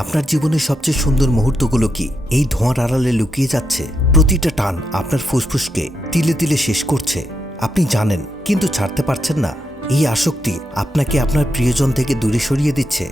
আপনার জীবনের সবচেয়ে সুন্দর মুহূর্তগুলো কি? এই ধোঁয়ার আড়ালে লুকিয়ে যাচ্ছে। প্রতিটা টান আপনার ফুসফুসকে তিলে তিলে শেষ করছে। আপনি জানেন, কিন্তু ছাড়তে পারছেন না। এই আসক্তি আপনাকে আপনার প্রিয়জন থেকে দূরে সরিয়ে দিচ্ছে।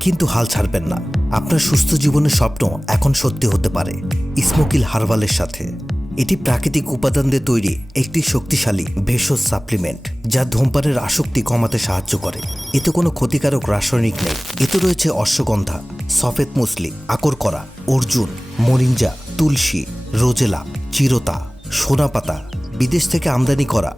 কিন্তু হাল ছাড়বেন না। আপনার সুস্থ জীবনের স্বপ্ন এখন সত্যি হতে পারে। ইসমকিল হারবালের সাথে। এটি প্রাকৃতিক উপাদান দিয়ে তৈরি একটি শক্তিশালী ভেষজ সাপ্লিমেন্ট যা ধূমপানের আসক্তি কমাতে সাহায্য করে। এতে কোনো ক্ষতিকারক রাসায়নিক নেই। এতে রয়েছে অশ্বগন্ধা, সফেদ মুসলি আকর করা অর্জুন, মরিঞ্জা, তুলসী, রোজেলা, চিরতা, সোনাপাতা। বিদেশ থেকে আমদানি করা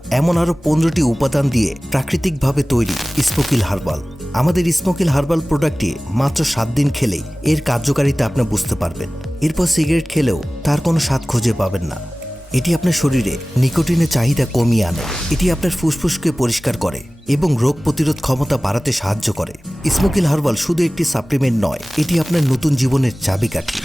এমন আরও পনেরোটি উপাদান দিয়ে প্রাকৃতিকভাবে তৈরি স্মোকিল হার্বাল। আমাদের স্মোকিল হার্বাল প্রোডাক্টটি মাত্র সাত দিন খেলেই এর কার্যকারিতা আপনি বুঝতে পারবেন। এরপর সিগারেট খেলেও তার কোনো স্বাদ খুঁজে পাবেন না। এটি আপনার শরীরে নিকোটিনের চাহিদা কমিয়ে আনে। এটি আপনার ফুসফুসকে পরিষ্কার করে এবং রোগ প্রতিরোধ ক্ষমতা বাড়াতে সাহায্য করে। স্মোকিল হার্বাল শুধু একটি সাপ্লিমেন্ট নয়, এটি আপনার নতুন জীবনের চাবিকাঠি।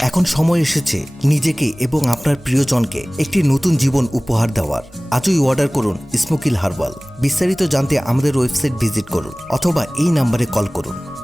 এখন সময় এসেছে নিজেকে এবং আপনার প্রিয়জনকে একটি নতুন জীবন উপহার দেওয়ার। আজই অর্ডার করুন স্মোকিল হার্বাল। বিস্তারিত জানতে আমাদের ওয়েবসাইট ভিজিট করুন অথবা এই নাম্বারে কল করুন।